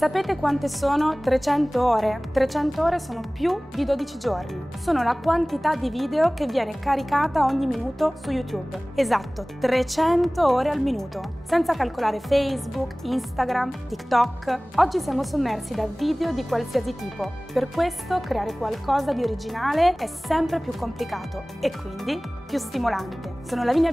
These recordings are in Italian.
Sapete quante sono 300 ore? 300 ore sono più di 12 giorni. Sono la quantità di video che viene caricata ogni minuto su YouTube. Esatto, 300 ore al minuto, senza calcolare Facebook, Instagram, TikTok. Oggi siamo sommersi da video di qualsiasi tipo. Per questo creare qualcosa di originale è sempre più complicato e quindi più stimolante. Sono Lavinia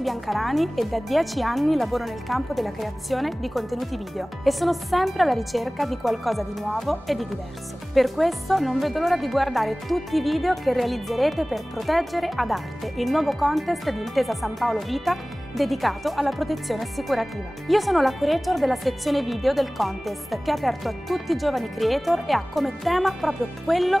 Biancalani e da 10 anni lavoro nel campo della creazione di contenuti video e sono sempre alla ricerca di qualcosa di nuovo e di diverso. Per questo non vedo l'ora di guardare tutti i video che realizzerete per proteggere ad arte, il nuovo contest di Intesa San Paolo Vita dedicato alla protezione assicurativa. Io sono la curator della sezione video del contest che è aperto a tutti i giovani creator e ha come tema proprio quello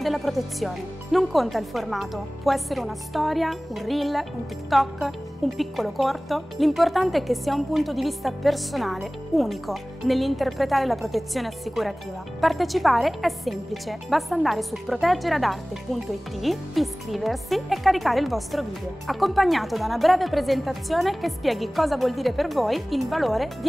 della protezione. Non conta il formato, può essere una storia, un reel, un TikTok, un piccolo corto. L'importante è che sia un punto di vista personale, unico, nell'interpretare la protezione assicurativa. Partecipare è semplice, basta andare su proteggeradarte.it, iscriversi e caricare il vostro video, accompagnato da una breve presentazione che spieghi cosa vuol dire per voi il valore di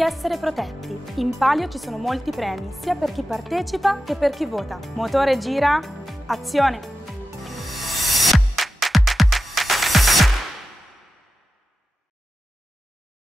essere protetti. In palio ci sono molti premi, sia per chi partecipa che per chi vota. Motore gira, azione!